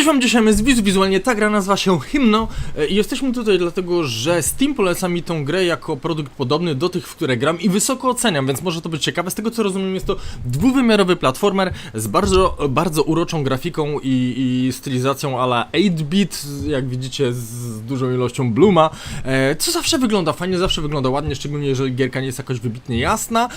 Cześć wam, dzisiaj jest Wiz, wizualnie ta gra nazywa się Hymno e, i jesteśmy tutaj dlatego, że Steam poleca mi tą grę jako produkt podobny do tych, w które gram i wysoko oceniam, więc może to być ciekawe. Z tego co rozumiem jest to dwuwymiarowy platformer z bardzo, bardzo uroczą grafiką i, i stylizacją ala 8-bit, jak widzicie z dużą ilością bluma, e, co zawsze wygląda fajnie, zawsze wygląda ładnie, szczególnie jeżeli gierka nie jest jakoś wybitnie jasna.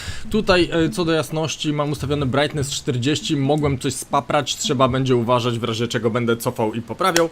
Tutaj e, co do jasności mam ustawiony brightness 40, mogłem coś spaprać, trzeba będzie uważać w razie czego będę cofał i poprawiał.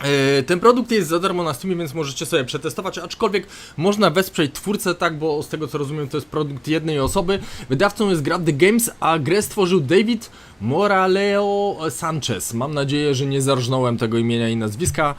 E, Ten produkt jest za darmo na Steamie, więc możecie sobie przetestować, aczkolwiek można wesprzeć twórcę, tak, bo z tego co rozumiem to jest produkt jednej osoby. Wydawcą jest Grab The Games, a grę stworzył David Moraleo Sanchez. Mam nadzieję, że nie zarżnąłem tego imienia i nazwiska.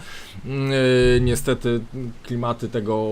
E, Niestety klimaty tego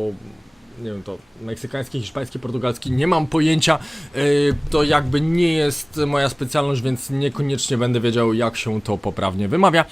nie wiem, to meksykański, hiszpański, portugalski, nie mam pojęcia. Yy, to jakby nie jest moja specjalność, więc niekoniecznie będę wiedział, jak się to poprawnie wymawia.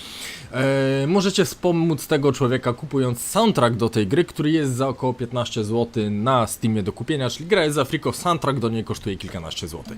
Yy, możecie wspomóc tego człowieka kupując soundtrack do tej gry, który jest za około 15 zł na Steamie do kupienia, czyli gra jest za friko, soundtrack do niej kosztuje kilkanaście złotych.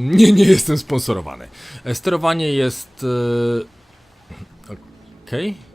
Nie, nie jestem sponsorowany. Yy, sterowanie jest... Okej.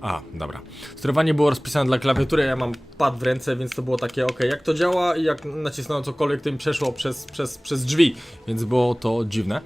A, dobra. Sterowanie było rozpisane dla klawiatury, ja mam pad w ręce, więc to było takie, ok, jak to działa i jak nacisnąłem cokolwiek, to mi przeszło przez, przez, przez drzwi, więc było to dziwne.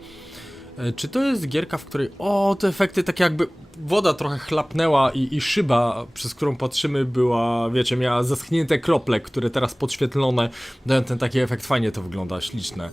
E, Czy to jest gierka, w której, o, te efekty, tak jakby woda trochę chlapnęła i, i szyba, przez którą patrzymy, była, wiecie, miała zaschnięte krople, które teraz podświetlone dają ten taki efekt, fajnie to wygląda, śliczne.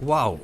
Wow.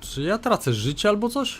Czy ja tracę życie albo coś?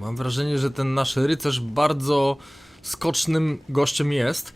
Mam wrażenie, że ten nasz rycerz bardzo skocznym gościem jest.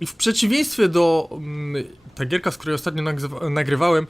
I w przeciwieństwie do mm, ta gierka, z której ostatnio nagrywałem,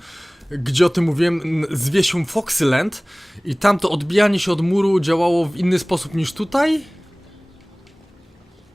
gdzie o tym mówiłem, zwie się Foxyland i tam to odbijanie się od muru działało w inny sposób niż tutaj.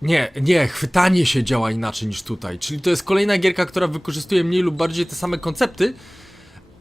Nie, nie, chwytanie się działa inaczej niż tutaj. Czyli to jest kolejna gierka, która wykorzystuje mniej lub bardziej te same koncepty,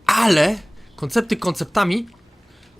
ale koncepty konceptami,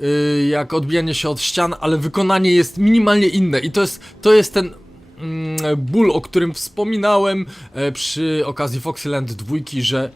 yy, jak odbijanie się od ścian, ale wykonanie jest minimalnie inne i to jest, to jest ten mm, ból, o którym wspominałem e, przy okazji Foxyland 2, że...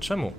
Czemu?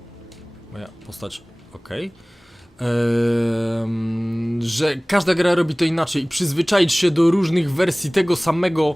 Moja postać... okej. Ehm, że każda gra robi to inaczej i przyzwyczaić się do różnych wersji tego samego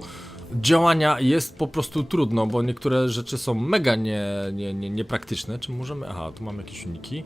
działania jest po prostu trudno, bo niektóre rzeczy są mega nie, nie, nie, niepraktyczne. Czy możemy... Aha, tu mamy jakieś uniki.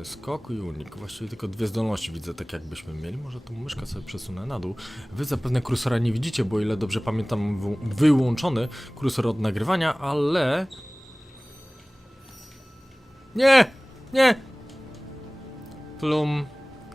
Mamy Skok i unik. Właściwie tylko dwie zdolności widzę, tak jakbyśmy mieli. Może tą myszkę sobie przesunę na dół. Wy zapewne kursora nie widzicie, bo ile dobrze pamiętam, wyłączony kursor od nagrywania, ale... Nie! Nie! Plum.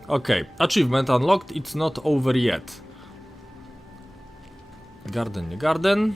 Okej. Achievement unlocked, it's not over yet. Garden, nie garden.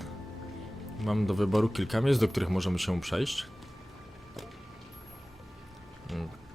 Mam do wyboru kilka miejsc, do których możemy się przejść.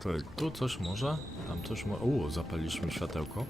To tu coś może, tam coś może. Uuu, zapaliliśmy światełko.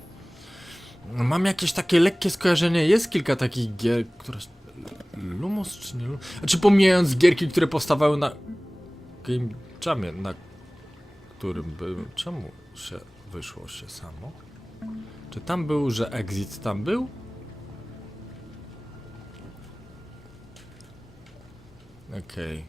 Mam jakieś takie lekkie skojarzenie. Jest kilka takich gier, które. Lumos czy nie Lumos? Znaczy, pomijając gierki, które powstawały na. Game Jamie, na którym był. Czemu się wyszło się samo? Czy tam był, że exit tam był? Okej.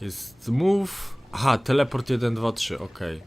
Jest move. Aha, teleport 1, 2, 3, okej.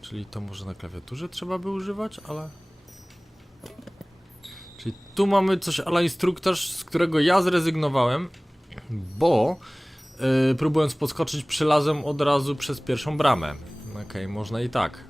Czyli to może na klawiaturze trzeba by używać, ale... Czyli tu mamy coś ala instruktaż, z którego ja zrezygnowałem, bo yy, próbując podskoczyć przylazłem od razu przez pierwszą bramę. Okej, można i tak.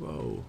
Wow.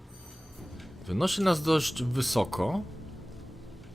Wynosi nas dość wysoko.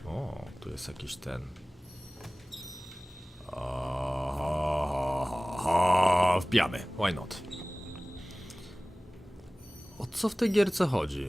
O, tu jest jakiś ten. Wbijamy, why not? O co w tej gierce chodzi?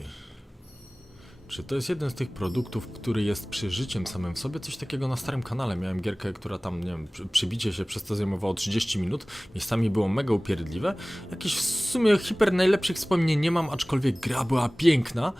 Czy to jest jeden z tych produktów, który jest przeżyciem samym w sobie? Coś takiego na starym kanale. Miałem gierkę, która tam, nie wiem, przy- przybicie się przez to zajmowało 30 minut. Miejscami było mega upierdliwe. Jakieś w sumie hiper najlepszych wspomnień nie mam, aczkolwiek gra była piękna.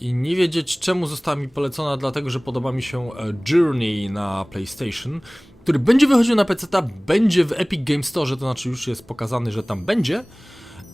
I nie wiedzieć czemu została mi polecona, dlatego że podoba mi się e, Journey na PlayStation, który będzie wychodził na PC, będzie w Epic Game Store, to znaczy już jest pokazany, że tam będzie.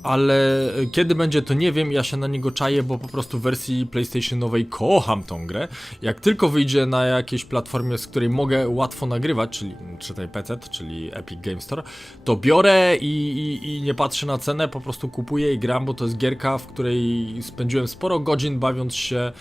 ale kiedy będzie to nie wiem, ja się na niego czaję, bo po prostu w wersji PlayStationowej kocham tą grę. Jak tylko wyjdzie na jakiejś platformie, z której mogę łatwo nagrywać, czyli czytaj PC, czyli Epic Game Store, to biorę i, i, i nie patrzę na cenę, po prostu kupuję i gram, bo to jest gierka, w której spędziłem sporo godzin bawiąc się,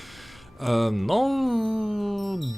e, no,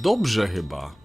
dobrze chyba.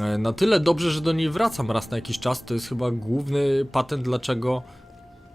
E, Na tyle dobrze, że do niej wracam raz na jakiś czas. To jest chyba główny patent, dlaczego.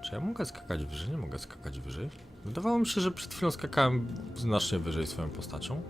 Czy ja mogę skakać wyżej? Nie mogę skakać wyżej. Wydawało mi się, że przed chwilą skakałem znacznie wyżej swoją postacią.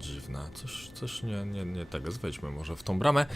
Dziwna, coś, coś nie, nie, nie tego. Wejdźmy może w tą bramę.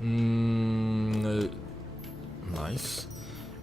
Mm, y, nice.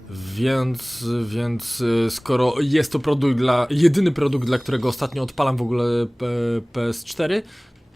Więc, więc y, skoro jest to produkt dla, jedyny produkt, dla którego ostatnio odpalam w ogóle P- PS4,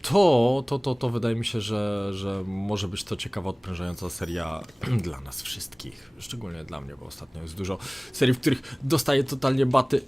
to, to, to, to wydaje mi się, że, że może być to ciekawa, odprężająca seria dla nas wszystkich. Szczególnie dla mnie, bo ostatnio jest dużo serii, w których dostaję totalnie baty.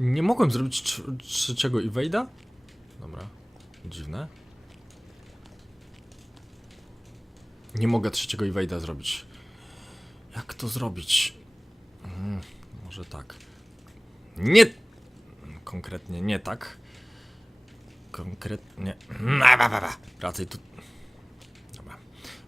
Nie mogłem zrobić trz- trzeciego Evade'a? Dobra, dziwne. Nie mogę trzeciego Evade'a zrobić. Jak to zrobić? Mm, może tak. Nie! Konkretnie nie tak. Konkretnie. Ba. Wracaj tu. Dobra.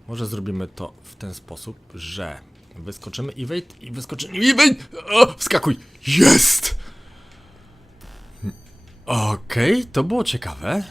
Może zrobimy to w ten sposób, że wyskoczymy evade i wyskoczymy evade. O, wskakuj! Jest! Okej, to było ciekawe.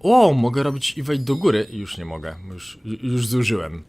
O, mogę robić evade do góry. Już nie mogę. Już, już zużyłem.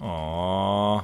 O.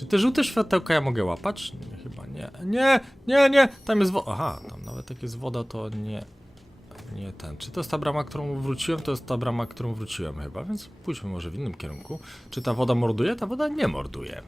Czy te żółte światełka ja mogę łapać? Nie, chyba nie. Nie, nie, nie. Tam jest woda. Aha, tam nawet jak jest woda, to nie. Nie ten. Czy to jest ta brama, którą wróciłem? To jest ta brama, którą wróciłem chyba, więc pójdźmy może w innym kierunku. Czy ta woda morduje? Ta woda nie morduje.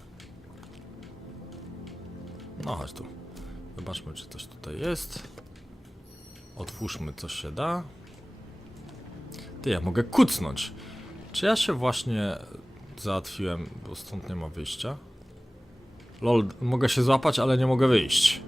No chodź tu. Zobaczmy, czy coś tutaj jest. Otwórzmy, co się da. Ty, ja mogę kucnąć. Czy ja się właśnie załatwiłem, bo stąd nie ma wyjścia? Lol, mogę się złapać, ale nie mogę wyjść.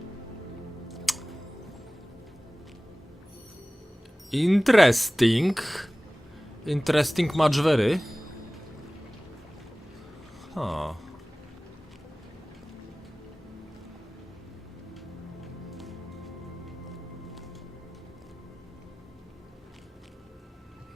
Interesting. Interesting much very. Ha.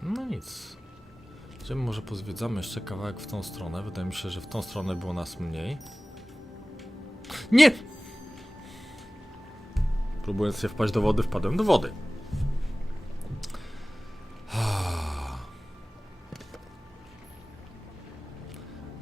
No nic. Może pozwiedzamy jeszcze kawałek w tą stronę. Wydaje mi się, że w tą stronę było nas mniej. Nie! Próbując się wpaść do wody, wpadłem do wody.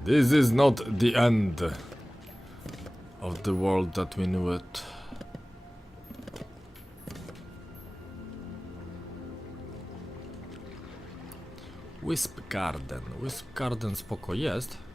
This is not the end of the world that we knew it. Wisp Garden. Wisp Garden spoko jest.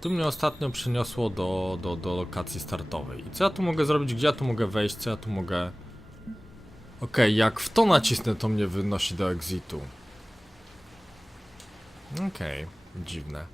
Tu mnie ostatnio przyniosło do, do, do lokacji startowej. I co ja tu mogę zrobić? Gdzie ja tu mogę wejść? Co ja tu mogę... Okej, jak w to nacisnę, to mnie wynosi do exitu. Okej, dziwne.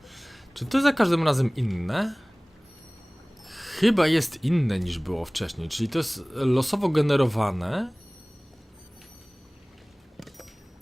Czy to jest za każdym razem inne? Chyba jest inne niż było wcześniej, czyli to jest losowo generowane.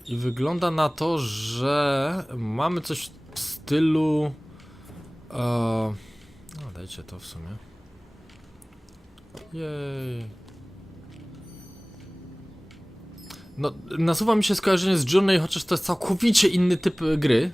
I wygląda na to, że mamy coś w stylu. E, no, dajcie to w sumie. Jej. No, nasuwa mi się skojarzenie z Journey, chociaż to jest całkowicie inny typ e, gry.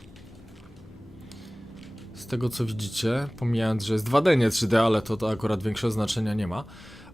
Z tego co widzicie, pomijając, że jest 2D, nie 3D, ale to, to akurat większego znaczenia nie ma.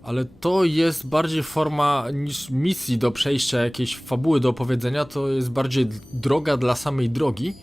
Ale to jest bardziej forma niż misji do przejścia, jakiejś fabuły do opowiedzenia, to jest bardziej droga dla samej drogi,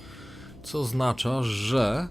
co oznacza, że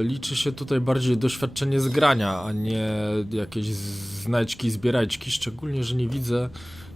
liczy się tutaj bardziej doświadczenie z grania, a nie jakieś znajdźki, zbierajczki, szczególnie, że nie widzę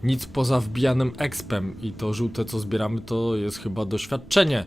nic poza wbijanym expem i to żółte co zbieramy to jest chyba doświadczenie.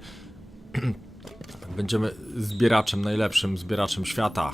Będziemy zbieraczem, najlepszym zbieraczem świata.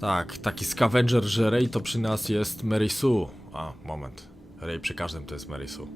Tak, taki scavenger, że Ray to przy nas jest Mary Sue. A, moment. Ray przy każdym to jest Mary Sue.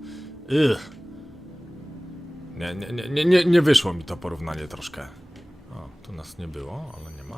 Nie, nie, nie, nie, nie wyszło mi to porównanie troszkę. O, tu nas nie było, ale nie ma.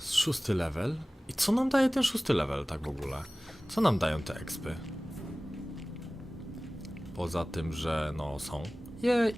Szósty level. I co nam daje ten szósty level tak w ogóle? Co nam dają te expy? Poza tym, że no są. Jej.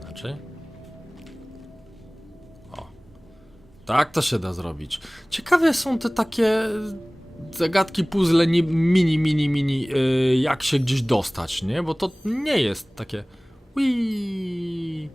inaczej. O. Tak to się da zrobić. Ciekawe są te takie zagadki, puzzle ni- mini, mini, mini, yy, jak się gdzieś dostać, nie? Bo to nie jest takie ui,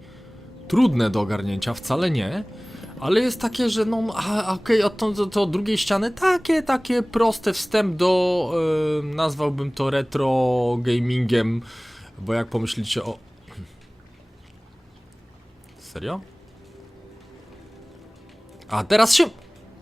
trudne do ogarnięcia, wcale nie. Ale jest takie, że no, a, okej, od to, to, to drugiej ściany, takie, takie proste wstęp do, yy, nazwałbym to retro gamingiem, bo jak pomyślicie o... Serio? A teraz się...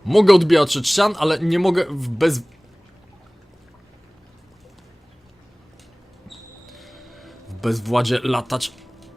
Mogę odbijać od ścian, ale nie mogę w bez... W bezwładzie latać.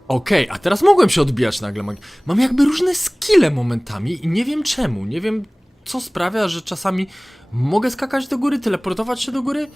Okej, a teraz mogłem się odbijać nagle. Mam jakby różne skille momentami i nie wiem czemu. Nie wiem, co sprawia, że czasami mogę skakać do góry, teleportować się do góry.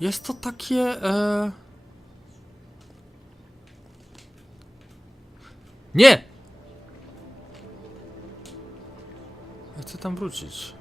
Jest to takie... E... Nie! Chcę tam wrócić.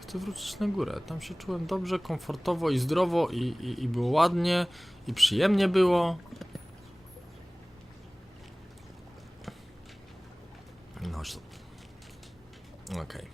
Chcę wrócić na górę. Tam się czułem dobrze, komfortowo i zdrowo i, i, i było ładnie i przyjemnie było. No. Okej.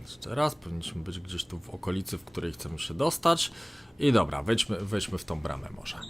Jeszcze raz, powinniśmy być gdzieś tu w okolicy, w której chcemy się dostać. I dobra, wejdźmy, wejdźmy w tą bramę może.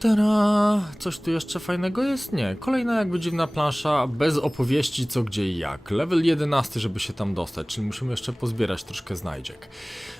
Tada! Coś tu jeszcze fajnego jest? Nie. Kolejna jakby dziwna plansza, bez opowieści co, gdzie i jak. Level 11, żeby się tam dostać, czyli musimy jeszcze pozbierać troszkę znajdziek.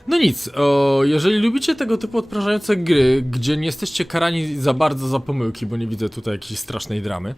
No nic, o, jeżeli lubicie tego typu odprężające gry, gdzie nie jesteście karani za bardzo za pomyłki, bo nie widzę tutaj jakiejś strasznej dramy,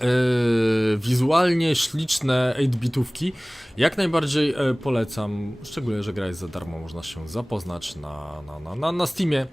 Yy, wizualnie śliczne 8-bitówki. Jak najbardziej e, polecam, szczególnie, że gra jest za darmo, można się zapoznać na, na, na, na, na Steamie.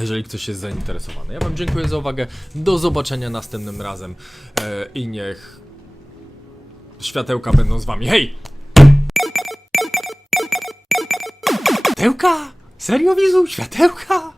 Jeżeli ktoś jest zainteresowany. Ja Wam dziękuję za uwagę. Do zobaczenia następnym razem. E, I niech światełka będą z Wami. Hej! Światełka? Serio, Wizu? Światełka?